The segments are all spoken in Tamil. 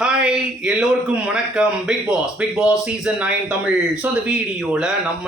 ஹாய் எல்லோருக்கும் வணக்கம். Bigg Boss Bigg Boss season nine Tamil. So அந்த வீடியோவில் நம்ம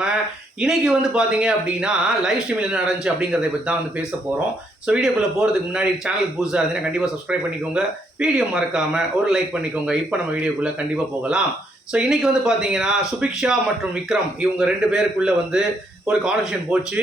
இன்னைக்கு வந்து பார்த்தீங்க அப்படின்னா லைவ் ஸ்ட்ரீமில் என்ன நடந்துச்சு அப்படிங்கிறத பற்றி தான் வந்து பேச போகிறோம் ஸோ வீடியோக்குள்ளே போகிறதுக்கு முன்னாடி சேனல் புதுசாக இருந்தீங்கன்னா கண்டிப்பாக சப்ஸ்கிரைப் பண்ணிக்கோங்க. வீடியோ மறக்காமல் ஒரு லைக் பண்ணிக்கோங்க. இப்போ நம்ம வீடியோக்குள்ளே கண்டிப்பாக போகலாம். ஸோ இன்றைக்கி வந்து பார்த்தீங்கன்னா சுபிக்ஷா மற்றும் விக்ரம் இவங்க ரெண்டு பேருக்குள்ளே வந்து ஒரு கான்வர்சேஷன் போச்சு.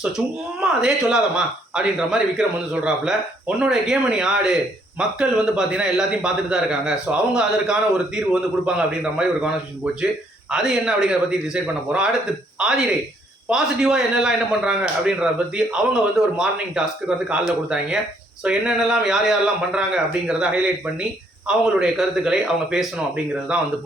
ஸோ சும்மா அதே சொல்லாதம்மா அப்படின்ற மாதிரி விக்ரம் வந்து சொல்கிறாப்புல உன்னோட கேமை நீ ஆடு. மக்கள் வந்து பார்த்தீங்கன்னா எல்லாத்தையும் பார்த்துட்டு தான் இருக்காங்க. ஸோ அவங்க அதற்கான ஒரு தீர்வு வந்து கொடுப்பாங்க அப்படின்ற மாதிரி ஒரு கான்வர்சேஷன் போச்சு. அது என்ன அப்படிங்கிறத பற்றி டிசைட் பண்ண போகிறோம் அடுத்து ஆதிரை. பாசிட்டிவாக என்னெல்லாம் என்ன பண்ணுறாங்க அப்படின்றத பற்றி அவங்க வந்து ஒரு மார்னிங் டாஸ்க்கு வந்து காலைல கொடுத்தாங்க. ஸோ என்னென்னலாம் யார் யாரெல்லாம் பண்ணுறாங்க அப்படிங்கிறத ஹைலைட் பண்ணி அவங்களுடைய கருத்துக்களை அவங்க பேசணும் அப்படிங்கிறது தான் வந்து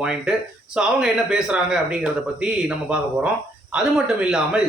பாயிண்ட்டு ஸோ அவங்க என்ன பேசுகிறாங்க அப்படிங்கிறத பற்றி நம்ம பார்க்க போகிறோம் அது மட்டும் இல்லாமல்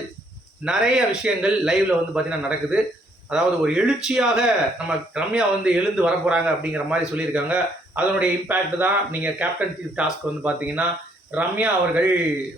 நிறைய விஷயங்கள் லைவில் வந்து பார்த்திங்கன்னா நடக்குது. அதாவது ஒரு எழுச்சியாக நம்ம ரம்யா வந்து எழுந்து வரப்போகிறாங்க அப்படிங்கிற மாதிரி சொல்லியிருக்காங்க. அதனுடைய இம்பேக்ட் தான் நீங்கள் கேப்டன் டாஸ்க் வந்து பார்த்தீங்கன்னா ரம்யா அவர்கள்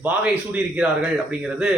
வாகை சூடியிருக்கிறார்கள் அப்படிங்கிறது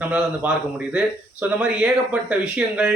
நம்மளால் வந்து பார்க்க முடியுது. ஸோ இந்த மாதிரி ஏகப்பட்ட விஷயங்கள்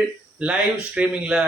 லைவ் ஸ்ட்ரீமிங்கில்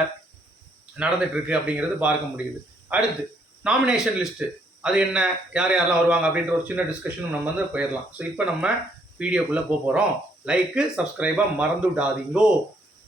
நடந்துகிட்ருக்கு அப்படிங்கிறது பார்க்க முடியுது. அடுத்து நாமினேஷன் லிஸ்ட்டு அது என்ன யார் யாரெல்லாம் வருவாங்க அப்படின்ற ஒரு சின்ன டிஸ்கஷனும் நம்ம வந்து போயிடலாம். ஸோ இப்போ நம்ம வீடியோக்குள்ளே போக போகிறோம் லைக்கு சப்ஸ்கிரைபாக மறந்துவிடாதீங்கோ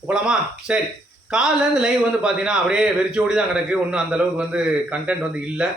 போகலாமா சரி. காலிலேருந்து லைவ் வந்து பார்த்தீங்கன்னா அப்படியே வெறிச்சோடி தான் கிடக்கு. ஒன்றும் அந்த அளவுக்கு வந்து கண்டென்ட் வந்து இல்லை.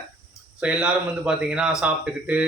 ஸோ எல்லாரும் வந்து பார்த்தீங்கன்னா சாப்பிட்டுக்கிட்டு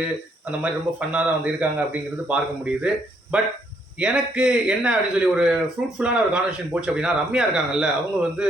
அந்த மாதிரி ரொம்ப ஃபன்னாக தான் வந்து இருக்காங்க அப்படிங்கிறது பார்க்க முடியுது. பட் எனக்கு என்ன அப்படின்னு சொல்லி ஒரு ஃப்ரூட்ஃபுல்லான ஒரு கான்வர்சேஷன் போச்சு அப்படின்னா ரம்யா இருக்காங்கல்ல அவங்க வந்து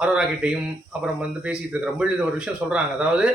அரோரா கிட்டேயும் அப்புறம் வந்து பேசிகிட்டு இருக்கிற ரொம்ப ஒரு விஷயம் சொல்கிறாங்க அதாவது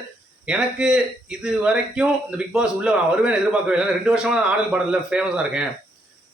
எனக்கு இது வரைக்கும் இந்த பிக் பாஸ் உள்ளே வருவேன் எதிர்பார்க்கவே இல்லை. ரெண்டு வருஷமா நான் ஆடல் பாடலில் ஃபேமஸாக இருக்கேன்.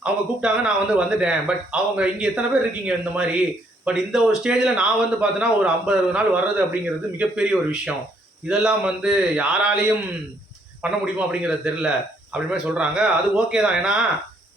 அவங்க கூப்பிட்டாங்க நான் வந்து வந்துட்டேன். பட் அவங்க இங்கே எத்தனை பேர் இருக்கீங்க இந்த மாதிரி? பட் இந்த ஒரு ஸ்டேஜில் நான் வந்து பார்த்தீங்கன்னா ஒரு ஐம்பது அறுபது நாள் வர்றது அப்படிங்கிறது மிகப்பெரிய ஒரு விஷயம். இதெல்லாம் வந்து யாராலையும் பண்ண முடியுமா அப்படிங்கிறது தெரில அப்படி மாதிரி சொல்கிறாங்க அது ஓகே தான். ஏன்னா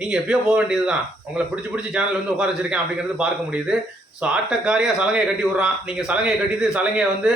நீங்கள் எப்பயோ போக வேண்டியது தான் உங்களை பிடிச்சி பிடிச்சி சேனல் வந்து உட்கார வச்சிருக்கேன் அப்படிங்கிறது பார்க்க முடியுது. ஸோ ஆட்டக்காரியாக சலங்கையை கட்டி விட்றான். நீங்கள் சலங்கையை கட்டிட்டு சலங்கையை வந்து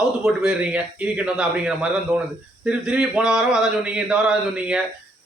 அவுத்து போட்டு போயிடுறீங்க. வீக்கெண்ட் வந்தால் அப்படிங்கிற மாதிரி தான் தோணுது. திருப்பி திரும்பி போன வாரம் அதான் சொன்னீங்க இந்த வாரம் அதான் சொன்னீங்க.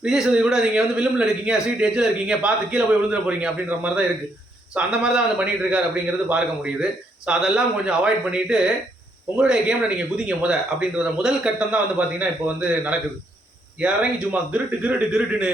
விஜய் சேதுபதி கூட நீங்கள் வந்து விளிம்பில் இருக்கீங்க சீட் எஜ்ஜில் இருக்கீங்க பார்த்து கீழே போய் விழுந்துட போறீங்க அப்படின்ற மாதிரி தான் இருக்குது ஸோ அந்த மாதிரி தான் வந்து பண்ணிட்டு இருக்காரு அப்படிங்கிறது பார்க்க முடியுது. ஸோ அதெல்லாம் கொஞ்சம் அவாய்ட் பண்ணிட்டு உங்களுடைய கேமில் நீங்கள் குதிங்க முத அப்படின்றத முதல் கட்டம் தான் வந்து பார்த்தீங்கன்னா இப்போ வந்து நடக்குது. இறங்கி சும்மா கிருட்டு கிருட்டு கிருட்டுன்னு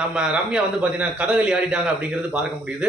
நம்ம ரம்யா வந்து பார்த்தீங்கன்னா கதகளி ஆடிட்டாங்க அப்படிங்கிறது பார்க்க முடியுது.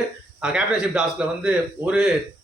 கேப்டன்ஷிப் டாஸ்கில் வந்து ஒரு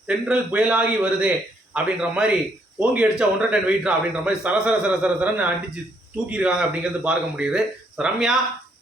தென்றல் புயலாகி வருதே அப்படின்ற மாதிரி ஓங்கி அடித்தா ஒன்றரை டன் வெயிட்ரா அப்படின்ற மாதிரி சரசர சர சர சரன்னு அடிச்சு தூக்கியிருக்காங்க அப்படிங்கிறது பார்க்க முடியுது. ஸோ ரம்யா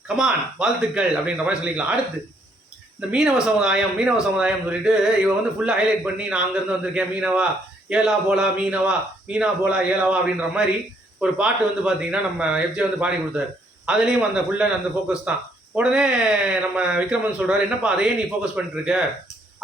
கமான் வாழ்த்துக்கள் அப்படின்ற மாதிரி சொல்லிக்கலாம். அடுத்து இந்த மீனவ சமுதாயம் மீனவ சமுதாயம் சொல்லிட்டு இவன் வந்து ஃபுல்லாக ஹைலைட் பண்ணி நான் அங்கேருந்து வந்திருக்கேன் மீனவா ஏலா போலா மீனவா மீனா போலா ஏலாவா அப்படின்ற மாதிரி ஒரு பாட்டு வந்து பார்த்தீங்கன்னா நம்ம எஃப்ஜே வந்து பாடி கொடுத்தாரு. அதுலேயும் அந்த ஃபுல்லாக அந்த ஃபோக்கஸ் தான். உடனே நம்ம விக்ரமன் சொல்கிறாரு என்னப்பா அதையே நீ ஃபோக்கஸ் பண்ணிட்டுருக்க?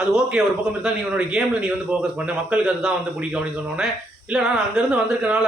அது ஓகே ஒரு பக்கம் இருந்தால் நீ உன்னோட கேமில் நீ வந்து ஃபோக்கஸ் பண்ண. மக்களுக்கு அதுதான் வந்து பிடிக்கும் அப்படின்னு சொன்னோடனே இல்லை நான் அங்கேருந்து வந்திருக்கனால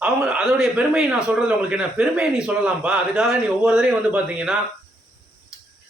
அவங்க அதோடைய பெருமையை நான் சொல்கிறது உங்களுக்கு என்ன? பெருமையை நீ சொல்லலாம்ப்பா அதுக்காக நீ ஒவ்வொரு தடையும் வந்து பார்த்தீங்கன்னா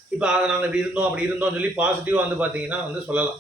இப்போ அதை நாங்கள் இப்படி இருந்தோம் அப்படி இருந்தோம்னு சொல்லி பாசிட்டிவாக வந்து பார்த்தீங்கன்னா வந்து சொல்லலாம்.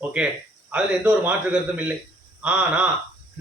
ஓகே அதில் எந்த ஒரு மாற்று கருத்தும் இல்லை. ஆனால்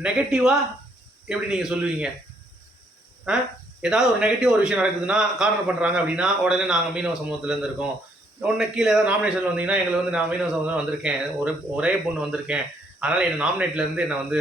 நெகட்டிவாக எப்படி நீங்கள் சொல்லுவீங்க? ஆ? ஏதாவது ஒரு நெகட்டிவ் ஒரு விஷயம் நடக்குதுன்னா கார்னர் பண்ணுறாங்க அப்படின்னா உடனே நாங்கள் மீனவ சமூகத்துலேருந்து இருக்கோம் உடனே கீழே ஏதாவது நாமினேஷன் வந்தீங்கன்னா எங்களை வந்து நான் மீனவ சமூகம் வந்திருக்கேன். ஒரே ஒரே பொண்ணு வந்திருக்கேன். அதனால் என்னை நாமினேட்லேருந்து என்னை வந்து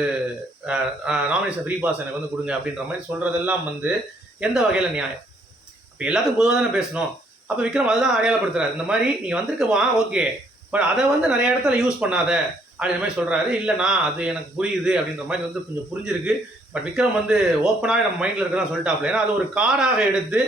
நாமினேஷன் ஃப்ரீ பாஸ் எனக்கு வந்து கொடுங்க அப்படின்ற மாதிரி சொல்கிறதெல்லாம் வந்து எந்த வகையில் நியாயம்? இப்போ எல்லாத்துக்கும் பொதுவாக தானே பேசணும். அப்போ விக்ரம் அதுதான் அடையாளப்படுத்துறாரு. இந்த மாதிரி நீ வந்திருக்கவா ஓகே பட் அதை வந்து நிறைய இடத்துல யூஸ் பண்ணாத அப்படின்ற மாதிரி சொல்கிறாரு இல்லைண்ணா அது எனக்கு புரியுது அப்படின்ற மாதிரி வந்து கொஞ்சம் புரிஞ்சிருக்கு. பட் விக்ரம் வந்து ஓப்பனாக நம்ம மைண்டில் இருக்கலாம் சொல்லிட்டாப்ல ஏன்னா அது ஒரு கார்டாக எடுத்து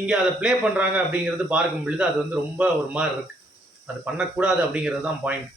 இங்கே அதை ப்ளே பண்ணுறாங்க அப்படிங்கிறது பார்க்கும் பொழுது அது வந்து ரொம்ப ஒரு மாதிரி இருக்குது அது பண்ணக்கூடாது அப்படிங்கிறது தான் பாயிண்ட்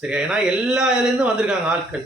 சரியா? ஏன்னா எல்லா இதுலேருந்து வந்திருக்காங்க ஆட்கள்.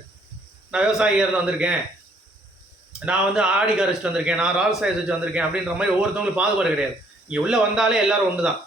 நான் விவசாயியாக வந்திருக்கேன். நான் வந்து ஆடி கரைச்சிட்டு வந்திருக்கேன். நான் ரால் சைஸ் வச்சு வந்திருக்கேன் அப்படின்ற மாதிரி ஒவ்வொருத்தவங்களுக்கு பாகுபாடு கிடையாது. இங்கே உள்ளே வந்தாலே எல்லாரும் ஒன்று தான்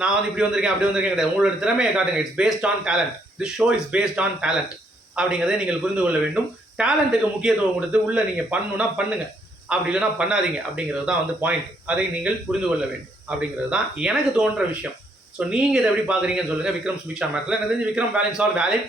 நான் வந்து இப்படி வந்திருக்கேன் அப்படி வந்திருக்கேன் கிடையாது. உங்களோட திறமையை காட்டுங்க. It's based on talent this show is based on talent அப்படிங்கிறதை நீங்கள் புரிந்து கொள்ள வேண்டும். டேலண்ட்டுக்கு முக்கியத்துவம் கொடுத்து உள்ளே நீங்கள் பண்ணணும்னா பண்ணுங்க. அப்படி இல்லைன்னா பண்ணாதீங்க அப்படிங்கிறது தான் வந்து பாயிண்ட் அதை நீங்கள் புரிந்து கொள்ள வேண்டும். அப்படிங்கிறது தான் எனக்கு தோன்ற விஷயம். ஸோ நீங்கள் இதை எப்படி பார்க்குறீங்கன்னு சொல்லுங்கள் விக்ரம் சுபிக்ஷா மேட்டில் எனக்கு தெரிஞ்சு Vikram balance all valid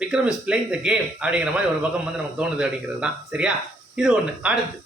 Vikram is playing the game அப்படிங்கிற மாதிரி ஒரு பக்கம் வந்து நமக்கு தோணுது அப்படிங்கிறது தான். சரியா? இது ஒன்று அடுத்து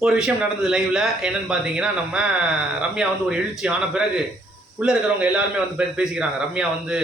ஒரு விஷயம் நடந்தது லைவில் என்னென்னு பார்த்தீங்கன்னா நம்ம ரம்யா வந்து ஒரு எழுச்சி ஆன பிறகு உள்ளே இருக்கிறவங்க எல்லாருமே வந்து பேசிக்கிறாங்க. ரம்யா வந்து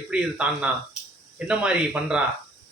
எப்படி இது தாண்டினா என்ன மாதிரி பண்ணுறா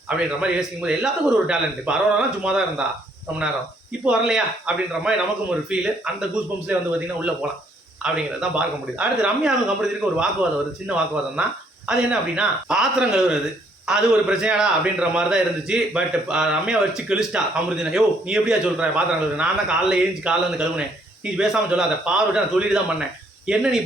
அப்படின்ற மாதிரி யோசிக்கும் போது எல்லாத்துக்கும் ஒரு ஒரு டேலண்ட் இப்போ அரோராலாம் சும்மா தான் இருந்தா ரொம்ப நேரம். இப்போ வரலையா? அப்படின்ற மாதிரி நமக்கும் ஒரு ஃபீல் அந்த கூஸ் பம்ப்ஸ்லேயே வந்து பார்த்தீங்கன்னா உள்ளே போகலாம் அப்படிங்கிறத தான் பார்க்க முடியுது. அடுத்து ரம்யாவுக்கும் கம்பெனிக்கு ஒரு வாக்குவாதம் வருது. சின்ன வாக்குவாதம் தான் அது என்ன அப்படின்னா பாத்திரம் கழுவுறது. அது ஒரு பிரச்சனையாடா அப்படின்ற மாதிரி தான் இருந்துச்சு. பட் ரம்யா வச்சு கிழிச்சிட்டா அமிர்தினா யோ நீ எப்படியா சொல்கிற பாத்திரம் கழுவு நான் தான் காலைல ஏஞ்சி காலைல வந்து கழுவுனேன். நீ பேசாமல் சொல்லாத. பார்வைட்டு நான் சொல்லிட்டு தான் பண்ணேன். என்ன நீ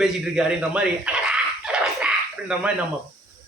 பேசிகிட்டு இருக்க அப்படின்ற மாதிரி அப்படின்ற மாதிரி நம்ம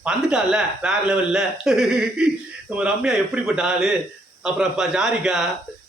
வந்துட்டால வேற லெவலில் நம்ம ரம்யா எப்படிப்பட்ட ஆள்? அப்புறம் அப்பா ஜாரிகா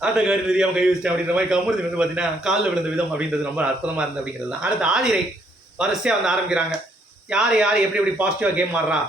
ஆட்டக்காரி தெரியாம கை வச்சிட்டேன் அப்படின்ற மாதிரி கமுருதி வந்து பார்த்தீங்கன்னா காலில் விழுந்த விதம் அப்படின்றது ரொம்ப அற்புதமாக இருந்தது அப்படிங்கிறது தான். அடுத்து ஆதிரை வரிசையாக வந்து ஆரம்பிக்கிறாங்க. யார் யார் எப்படி எப்படி பாசிட்டிவாக கேம் ஆடுறா?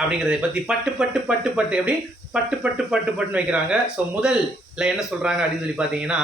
அப்படிங்கிறத பற்றி பட்டு பட்டு பட்டு பட்டு எப்படி? பட்டு பட்டு பட்டு பட்டுன்னு வைக்கிறாங்க. ஸோ முதல்ல என்ன சொல்கிறாங்க அப்படின்னு சொல்லி பார்த்தீங்கன்னா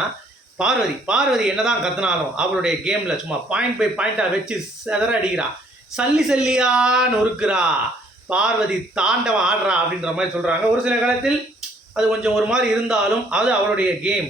பார்வதி பார்வதி என்னதான் கத்துனாலும் அவளுடைய கேமில் சும்மா பாயிண்ட் பை பாயிண்ட்டாக வச்சு செதற அடிக்கிறா. சல்லி சல்லியான்னு நொறுக்குறா பார்வதி தாண்டவம் ஆடுறா அப்படின்ற மாதிரி சொல்கிறாங்க ஒரு சில காலத்தில் அது கொஞ்சம் ஒரு மாதிரி இருந்தாலும் அது அவருடைய கேம்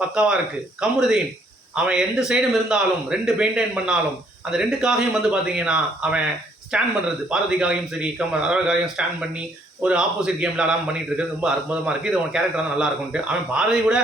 பக்காவாக இருக்குது கமருதீன் அவன் எந்த சைடும் இருந்தாலும் ரெண்டு மெயின்டைன் பண்ணாலும் அந்த ரெண்டுக்காகவும் வந்து பார்த்தீங்கன்னா அவன் ஸ்டாண்ட் பண்ணுறது பார்வதிக்காகவும் சரி கம் அதற்காகவும் ஸ்டாண்ட் பண்ணி ஒரு ஆப்போசிட் கேம் விளாடாமல் பண்ணிகிட்டு இருக்கிறது ரொம்ப அற்புதமாக இருக்குது இது அவன் கேரக்டர் தான் நல்லா இருக்கும்ட்டு. அவன் பாரதி கூட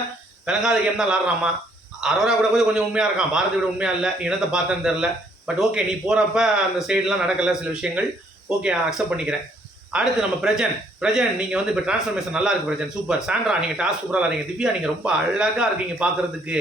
விளங்காத கேம் தான் விளாட்றாமா? அரோரா கூட கூட கொஞ்சம் உண்மையாக இருக்கான். பாரதி விட உண்மையாக இல்லை. நீ என்னத்தை பார்த்தேன்னு தெரில பட் ஓகே நீ போகிறப்ப அந்த சைடெலாம் நடக்கல சில விஷயங்கள். ஓகே அக்செப்ட் பண்ணிக்கிறேன். அடுத்து நம்ம பிரஜன். பிரஜன் நீங்கள் வந்து இப்போ டிரான்ஸ்ஃபர்மேஷன் நல்லா இருக்கு பிரஜன். சூப்பர். சாண்ட்ரா நீங்கள் டாஸ்க் சூப்பராக இருக்கீங்க. திவ்யா நீங்கள் ரொம்ப அழகாக இருக்கீங்க பார்க்குறதுக்கு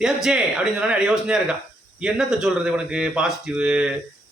தேவ்ஜே அப்படின்னு சொன்னா யோசனையாக இருக்கா. என்னத்தை சொல்கிறது உனக்கு பாசிட்டிவ்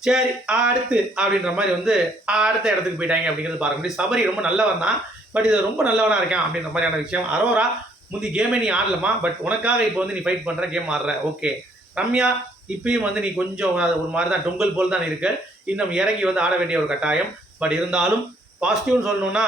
சரி அடுத்து அப்படின்ற மாதிரி வந்து அடுத்த இடத்துக்கு போயிட்டாங்க அப்படிங்கிறது பார்க்க முடியும் சபரி ரொம்ப நல்லவன் தான். பட் இது ரொம்ப நல்லவனா இருக்கான் அப்படின்ற மாதிரியான விஷயம். அரோரா முந்தி கேமே நீ ஆடலமா பட் உனக்காக இப்போ வந்து நீ ஃபைட் பண்ணுற கேம் ஆடுற. ஓகே. ரம்யா இப்பயும் வந்து நீ கொஞ்சம் அது ஒரு மாதிரி தான் டொங்கல் போல் தான் இருக்கு. இன்னும் இறங்கி வந்து ஆட வேண்டிய ஒரு கட்டாயம். பட் இருந்தாலும் பாசிட்டிவ்னு சொல்லணும்னா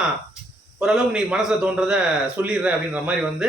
ஓரளவுக்கு நீ மனசில் தோன்றதை சொல்லிடுற அப்படின்ற மாதிரி வந்து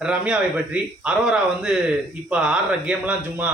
ரம்யாவை பற்றி அரோரா வந்து இப்போ ஆடுற கேம்லாம் சும்மா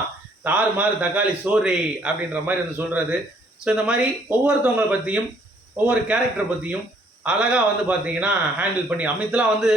தாறு மாறு தக்காளி சோறு அப்படின்ற மாதிரி வந்து சொல்கிறது ஸோ இந்த மாதிரி ஒவ்வொருத்தவங்களை பற்றியும் ஒவ்வொரு கேரக்டரை பற்றியும் அழகாக வந்து பார்த்தீங்கன்னா ஹேண்டில் பண்ணி அமித்லாம் வந்து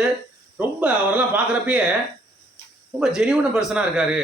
ரொம்ப அவரெல்லாம் பார்க்குறப்பயே ரொம்ப ஜெனியூன பர்சனாக இருக்கார்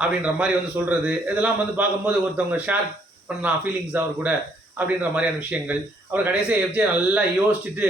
அப்படின்ற மாதிரி வந்து சொல்கிறது இதெல்லாம் வந்து பார்க்கும்போது ஒருத்தவங்க ஷேர் பண்ணலாம் ஃபீலிங்ஸ் அவர் கூட அப்படின்ற மாதிரியான விஷயங்கள். அவர் கடைசியாக எஃப்ஜே நல்லா யோசிச்சுட்டு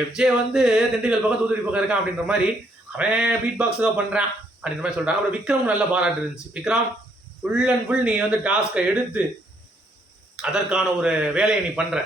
எஃப்ஜே வந்து திண்டுக்கல் பக்கம் தூத்துக்குடி பக்கம் இருக்கான் அப்படின்ற மாதிரி அவன் பீட் பாக்ஸ் தான் பண்ணுறான் அப்படின்ற மாதிரி சொல்கிறான் அப்புறம் விக்ரம் நல்ல பாராட்டு இருந்துச்சு. விக்ரம் ஃபுல் அண்ட் ஃபுல் நீ வந்து டாஸ்க்கை எடுத்து அதற்கான ஒரு வேலையை நீ பண்ணுற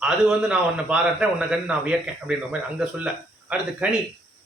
அது வந்து நான் உன்னை பாராட்டுறேன் உன்னை கண்டு நான் வியக்கேன் அப்படின்ற மாதிரி அங்கே சொல்ல. அடுத்து கனி.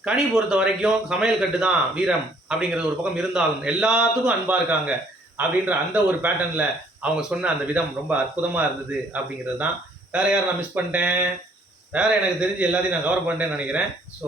கனி பொறுத்த வரைக்கும் சமையல் கட்டு தான் வீரம் அப்படிங்கிறது ஒரு பக்கம் இருந்தாலும் எல்லாத்துக்கும் அன்பாக இருக்காங்க. அப்படின்ற அந்த ஒரு பேட்டர்னில் அவங்க சொன்ன அந்த விதம் ரொம்ப அற்புதமாக இருந்தது அப்படிங்கிறது தான் வேறு யார் நான் மிஸ் பண்ணிட்டேன்? வேற எனக்கு தெரிஞ்சு எல்லாத்தையும் நான் கவர் பண்ணிட்டேன்னு நினைக்கிறேன். ஸோ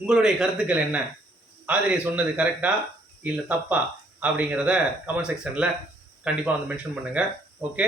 உங்களுடைய கருத்துக்கள் என்ன? ஆதிரியை சொன்னது கரெக்டாக இல்லை தப்பா? அப்படிங்கிறத கமெண்ட் செக்ஷனில் கண்டிப்பாக வந்து மென்ஷன் பண்ணுங்கள் ஓகே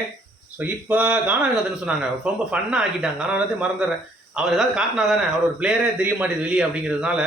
ஸோ இப்போ கானா வினோதன் சொன்னாங்க? ரொம்ப ஃபன்னாக ஆக்கிட்டாங்க. கானா மறந்துடுறேன். அவர் ஏதாவது காட்டினா தானே அவர் ஒரு பிளேயரே தெரிய மாட்டேது வெளியே அப்படிங்கிறதுனால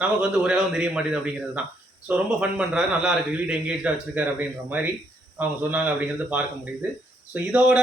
நமக்கு வந்து ஓரளவு தெரிய மாட்டேது அப்படிங்கிறது தான் ஸோ ரொம்ப ஃபன் பண்ணுறாரு நல்லா இருக்கு. வீடு எங்கேஜாக வச்சுருக்காரு அப்படின்ற மாதிரி அவங்க சொன்னாங்க அப்படிங்கிறது பார்க்க முடியுது. ஸோ இதோட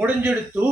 முடிஞ்செடுத்து.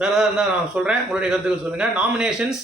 வேறு ஏதாவது இருந்தால் நான் சொல்கிறேன் உங்களுடைய கருத்துக்கள் சொல்லுங்கள் நாமினேஷன்ஸ்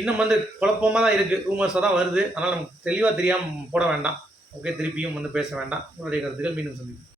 இன்னும் வந்து குழப்பமாக தான் இருக்குது ரூமர்ஸாக தான் வருது. அதனால் நமக்கு தெளிவாக தெரியாமல் போட வேண்டாம். ஓகே திருப்பியும் வந்து பேச வேண்டாம். உங்களுடைய கருத்துக்கள் மீண்டும் சந்திப்போம்.